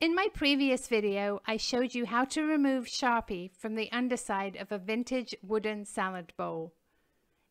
In my previous video, I showed you how to remove Sharpie from the underside of a vintage wooden salad bowl.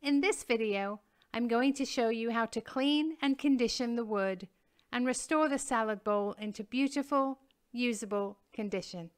In this video, I'm going to show you how to clean and condition the wood and restore the salad bowl into beautiful, usable condition.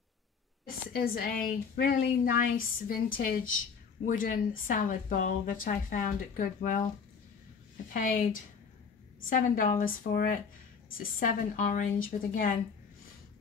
This is a really nice vintage wooden salad bowl that I found at Goodwill. I paid $7 for it. It's a 7 orange, but again,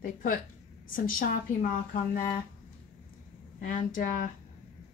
they put some Sharpie mark on there. And uh,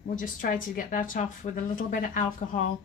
we'll just try to get that off with a little bit of alcohol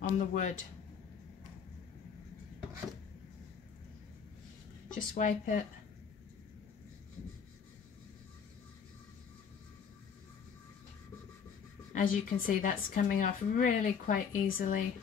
on the wood. Just wipe it. As you can see, that's coming off really quite easily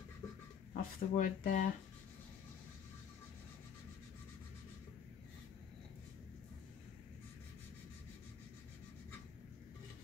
off the wood there.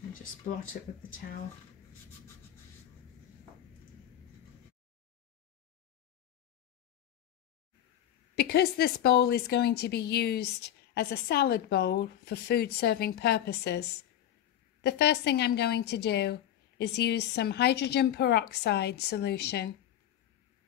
And blot it with the towel. Because this bowl is going to be used as a salad bowl for food serving purposes, the first thing I'm going to do is use some hydrogen peroxide solution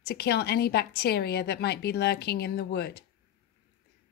to kill any bacteria that might be lurking in the wood.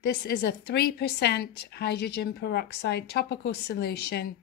This is a 3% hydrogen peroxide topical solution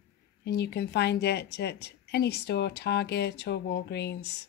and you can find it at any store, Target or Walgreens,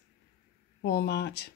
Walmart.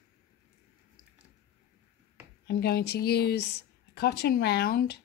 I'm going to use a cotton round.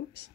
Oops.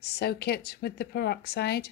Soak it with the peroxide.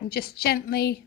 And just gently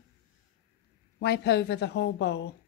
wipe over the whole bowl.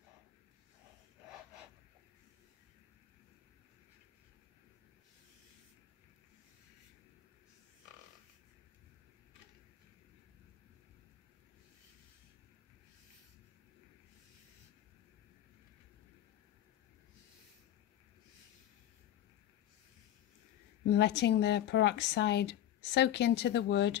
Letting the peroxide soak into the wood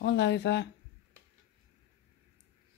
all over.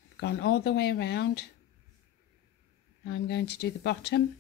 I've gone all the way around. Now I'm going to do the bottom.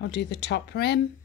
I'll do the top rim.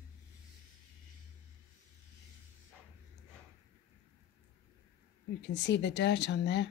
You can see the dirt on there.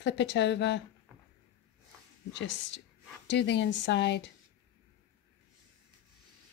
flip it over, just do the inside.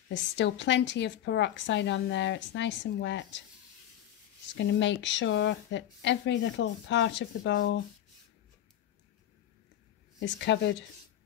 There's still plenty of peroxide on there. It's nice and wet. Just going to make sure that every little part of the bowl is covered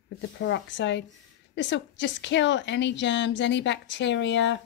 with the peroxide. This will just kill any germs, any bacteria,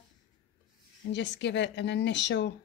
and just give it an initial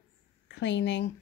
cleaning.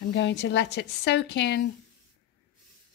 I'm going to let it soak in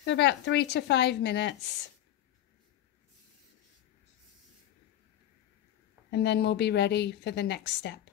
for about three to five minutes. And then we'll be ready for the next step.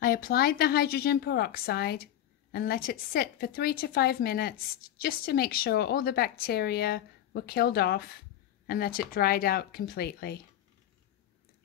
I applied the hydrogen peroxide and let it sit for three to five minutes just to make sure all the bacteria were killed off and that it dried out completely.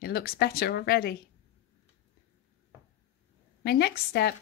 It looks better already. My next step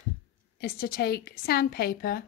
is to take sandpaper.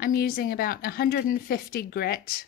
I'm using about 150 grit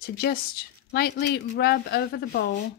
to just lightly rub over the bowl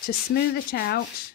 to smooth it out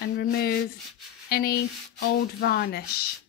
and remove any old varnish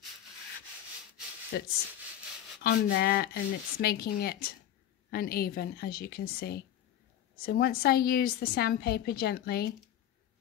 that's on there and it's making it uneven as you can see. So once I use the sandpaper gently,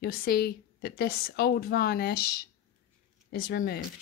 you'll see that this old varnish is removed.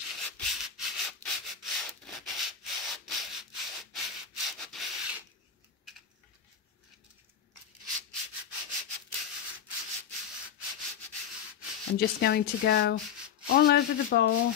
I'm just going to go all over the bowl,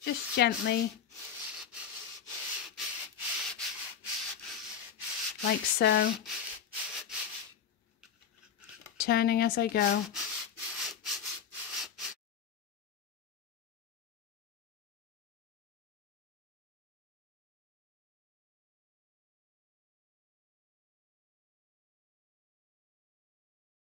just gently like so. turning as I go.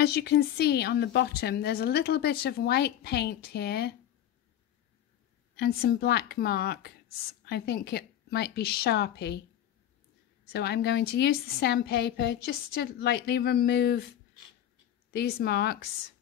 As you can see on the bottom, there's a little bit of white paint here and some black marks. I think it might be Sharpie. So I'm going to use the sandpaper just to lightly remove these marks.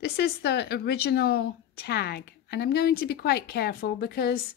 This is the original tag and I'm going to be quite careful because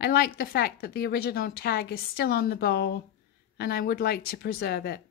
I like the fact that the original tag is still on the bowl and I would like to preserve it.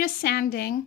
You're sanding,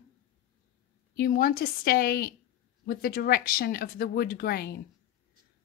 you want to stay with the direction of the wood grain.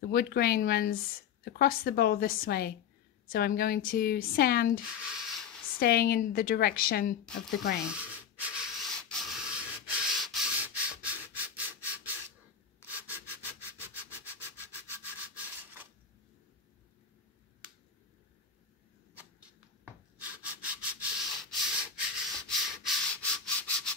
The wood grain runs across the bowl this way. So I'm going to sand staying in the direction of the grain.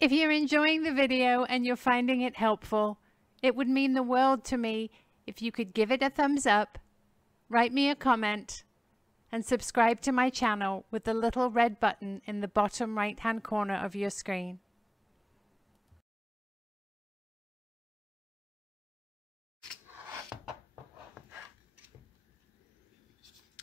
If you're enjoying the video and you're finding it helpful, it would mean the world to me if you could give it a thumbs up, write me a comment, and subscribe to my channel with the little red button in the bottom right hand corner of your screen.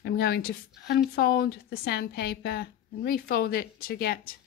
I'm going to unfold the sandpaper and refold it to get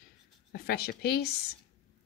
a fresher piece.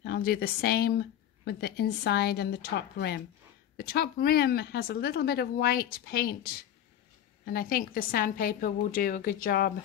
And I'll do the same with the inside and the top rim. The top rim has a little bit of white paint and I think the sandpaper will do a good job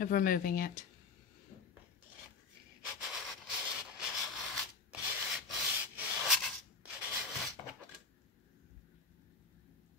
of removing it.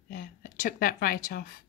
There, that took that right off.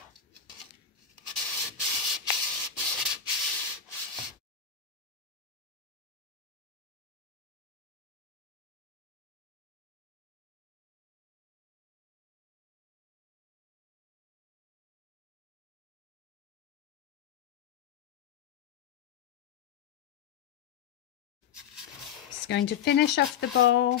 Going to finish off the bowl,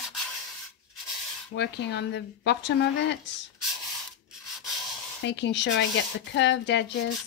working on the bottom of it, making sure I get the curved edges.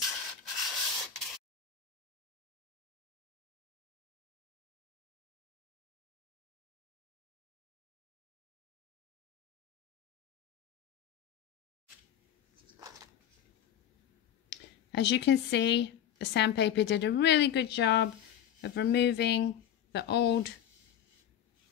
As you can see, the sandpaper did a really good job of removing the old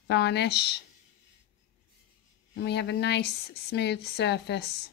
varnish and we have a nice smooth surface.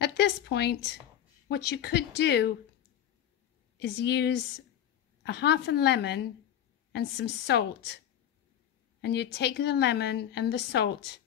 At this point what you could do is use a half a lemon and some salt and you take the lemon and the salt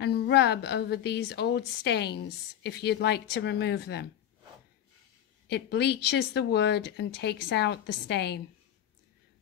and rub over these old stains if you'd like to remove them. It bleaches the wood and takes out the stain.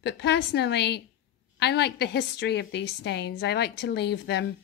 But personally, I like the history of these stains. I like to leave them.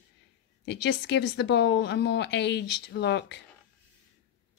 It just gives the bowl a more aged look.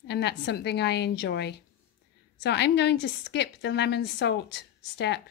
And that's something I enjoy. So I'm going to skip the lemon salt step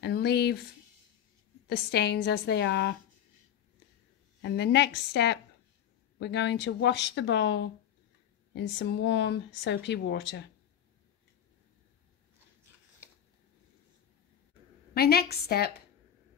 and leave the stains as they are. And the next step, we're going to wash the bowl in some warm soapy water. My next step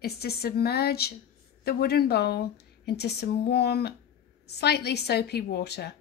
is to submerge the wooden bowl into some warm, slightly soapy water.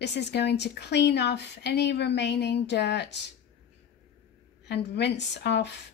This is going to clean off any remaining dirt and rinse off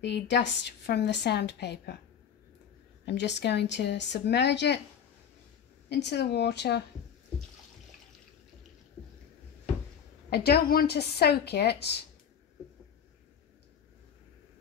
the dust from the sandpaper. I'm just going to submerge it into the water. I don't want to soak it.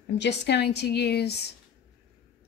I'm just going to use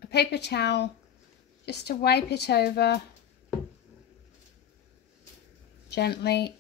a paper towel just to wipe it over gently.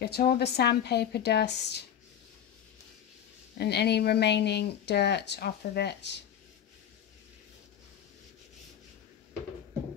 Get all the sandpaper dust and any remaining dirt off of it. You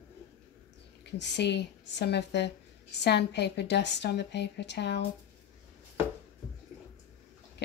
can see some of the sandpaper dust on the paper towel.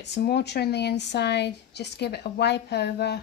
Get some water in the inside, just give it a wipe over.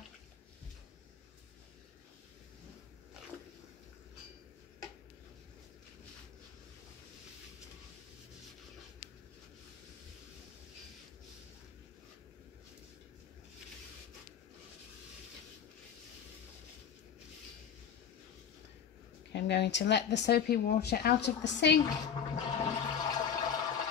I'm going to let the soapy water out of the sink.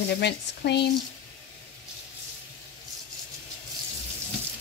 Give it a rinse clean.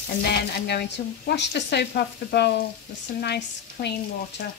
And then I'm going to wash the soap off the bowl with some nice clean water.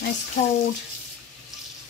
Nice cold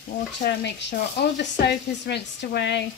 water, make sure all the soap is rinsed away.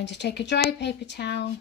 Going to take a dry paper towel,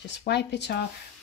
just wipe it off.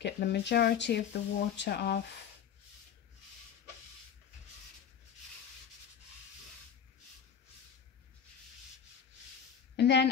get the majority of the water off.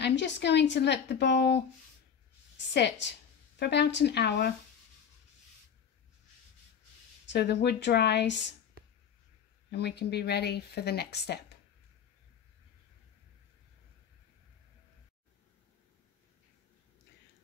I'm just going to let the bowl sit for about an hour so the wood dries and we can be ready for the next step.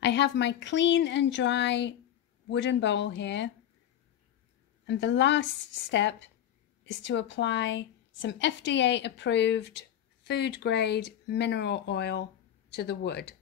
I have my clean and dry wooden bowl here. And the last step is to apply some FDA approved food grade mineral oil to the wood.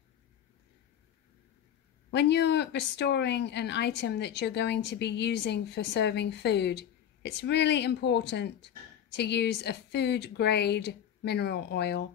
When you're restoring an item that you're going to be using for serving food, it's really important to use a food grade mineral oil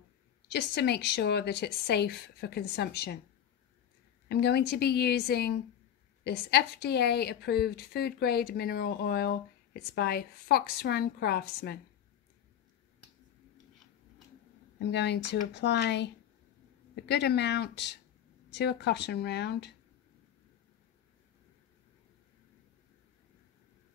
just to make sure that it's safe for consumption. I'm going to be using this FDA approved food grade mineral oil. It's by Fox Run Craftsmen. I'm going to apply a good amount to a cotton round.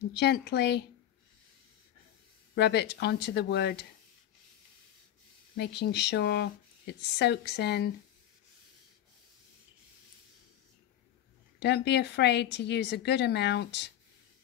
And gently rub it onto the wood making sure it soaks in. Don't be afraid to use a good amount.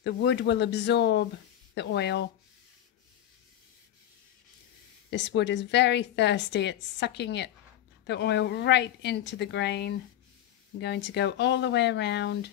The wood will absorb the oil. This wood is very thirsty. It's sucking it, the oil right into the grain. I'm going to go all the way around,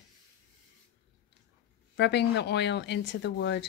rubbing the oil into the wood.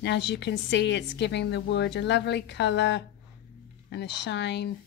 And as you can see, it's giving the wood a lovely colour and a shine.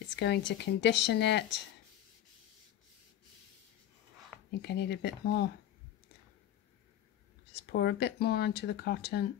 It's going to condition it. I think I need a bit more. Pour a bit more onto the cotton.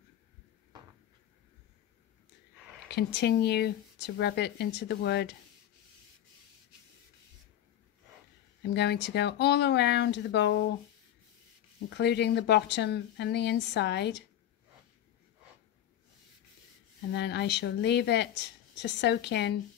Continue to rub it into the wood. I'm going to go all around the bowl, including the bottom and the inside. And then I shall leave it to soak in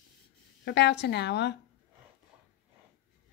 for about an hour.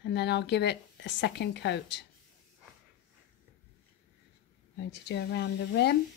And then I'll give it a second coat. I'm going to do around the rim.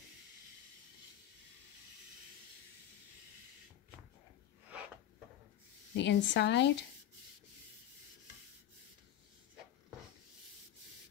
The inside.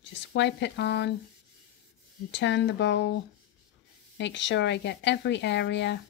Just wipe it on and turn the bowl. Make sure I get every area.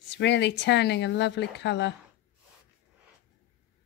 It's really turning a lovely colour.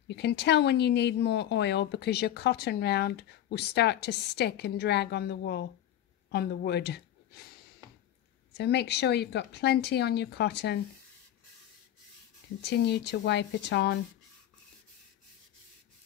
You can tell when you need more oil because your cotton round will start to stick and drag on the wool, on the wood. So make sure you've got plenty on your cotton. Continue to wipe it on.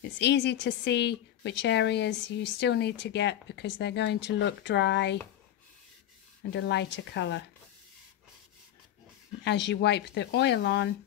It's easy to see which areas you still need to get because they're going to look dry and a lighter colour. As you wipe the oil on,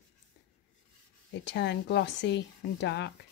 they turn glossy and dark.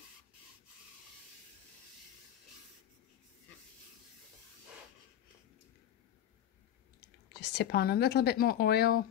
Just tip on a little bit more oil.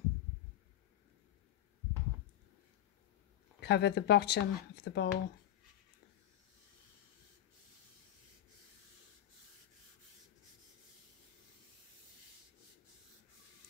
Cover the bottom of the bowl.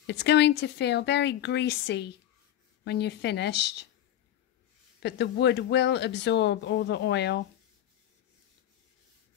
It's going to feel very greasy when you're finished, but the wood will absorb all the oil.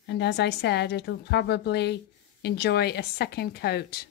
And as I said, it'll probably enjoy a second coat.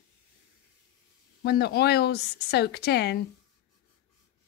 When the oil's soaked in,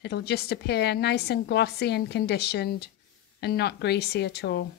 it'll just appear nice and glossy and conditioned and not greasy at all.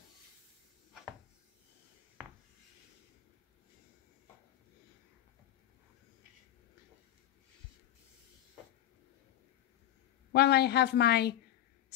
While I have my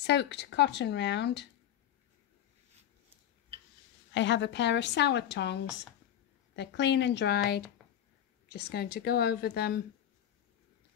soaked cotton round, I have a pair of salad tongs. They're clean and dried. Just going to go over them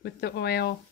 with the oil,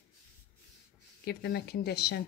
give them a condition.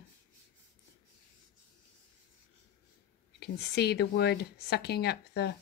You can see the wood sucking up the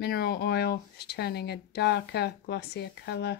mineral oil, it's turning a darker, glossier colour.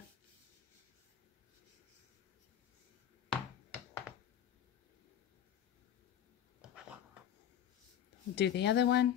Do the other one.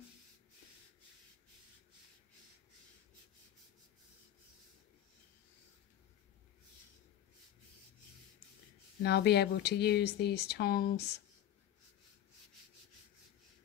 And I'll be able to use these tongs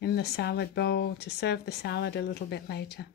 in the salad bowl to serve the salad a little bit later.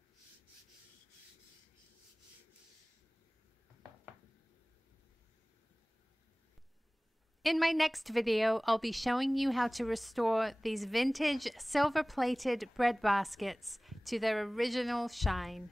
In my next video, I'll be showing you how to restore these vintage silver-plated bread baskets to their original shine.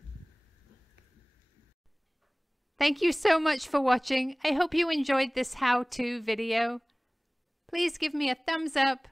Thank you so much for watching. I hope you enjoyed this how-to video. Please give me a thumbs up,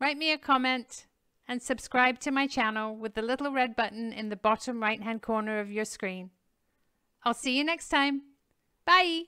write me a comment, and subscribe to my channel with the little red button in the bottom right hand corner of your screen. I'll see you next time. Bye!